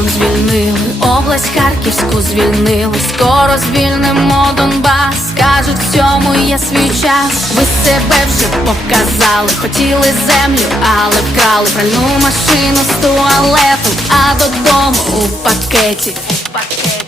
Херсон звільнили, область Харківську звільнили, скоро звільнимо Донбас. Кажуть, всьому є свій час. Ви себе вже показали, хотіли землю, але вкрали пральну машину з туалету, а додому у пакеті. У пакеті.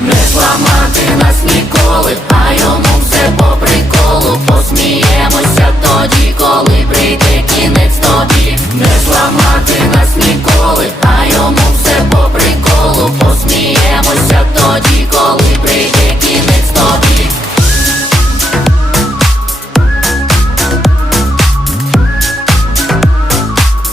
Не зламати нас ніколи, а йому все по приколу. Посміємося тоді, коли прийде кінець тобі. Не зламати нас